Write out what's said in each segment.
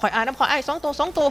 ำข่อยอายน้ำข่อยอายสองตัวสองตัว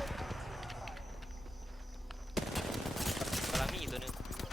กำลังมีอีกตัวหนึง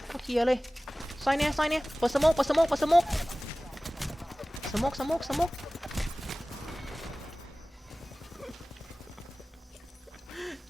เขาเคลียร์เลยซอยเนี่ยซอยเนี่ยเปิดสโมกเปิดสโมกเปิดสโมกสโมกสโมกสโมก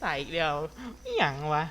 ตายอีกเดียวอหย่างวะ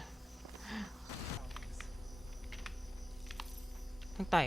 ทั้งไต่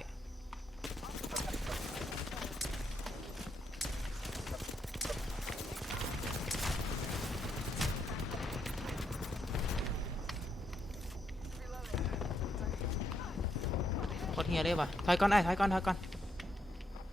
ตรเฮียเลยว่ะถอยก่อนไอ้ถอยก่อนถอยก่อน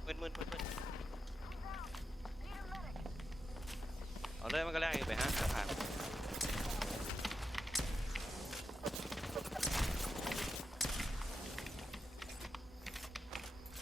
มึนมึนมึนมึนเอาเลยมันก็แรงอยู่ไปฮะสะพาน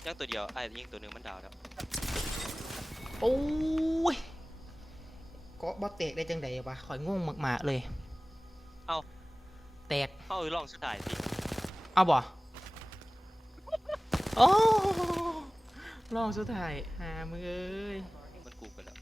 ยังตัวเดียวไอ้ยิงตัวหนึงมันดาวแล้วโอ้ยก็บอแตกได้จังใดวะข่อยงงมากๆเลย เอ้าแตกเข้าลองสุดท้ายสิเอาบ่ โอ้ลองสุดท้ายหามือเอ้ยมันกูไปแล้ว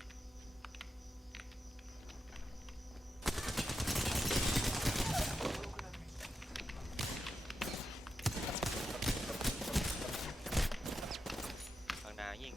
ข้างหน้ายิง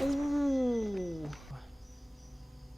อู้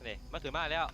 นี่มันขึ้นมาแล้ว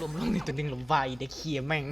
ลมลงในตัวหนึ่งลมวายเด็กเขียแม่ง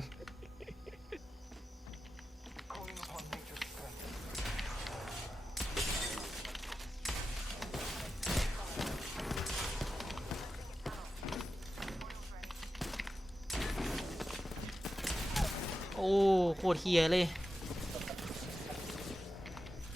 โอ้โคตรเฮียเลย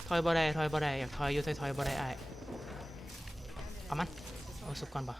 ถอยบ่ได้ถอยบ่ได้อยากถอยอยู่ถอยถอยบ่ได้อ้เอามันเอาสุกก่อนปะ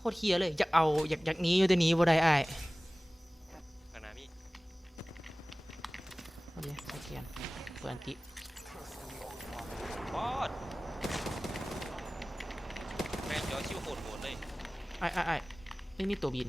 โคตรเฮียเลยอยากเอาอยากอยากหนี้อยู่แต่หนี้บ่ได้อ้ายข้างหน้ามีเอาดิสแกนเปิดอันติบอสแม่งย้อนชิวโหดโหดเลย อ้ายอ้ายอ้ายนี่นี่ตัวบิน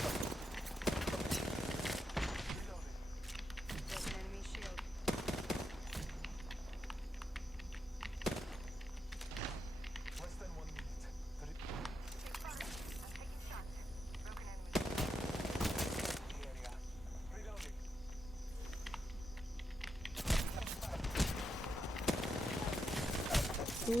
อู้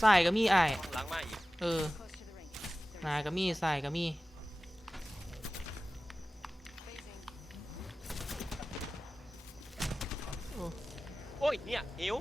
ใส่ก็มีอ้ายล้างมาอีกเออ Close to the ring. หนาก็มีใส่ก็มี Phasing. โอ้ยเนี่ยหิว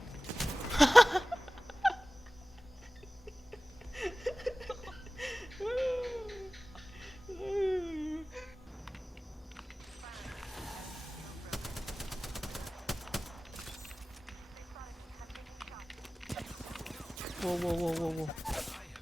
โวโวโวโวโว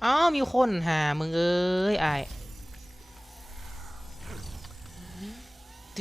อ้าวมีคนหามึงเอ้ยไอ้เด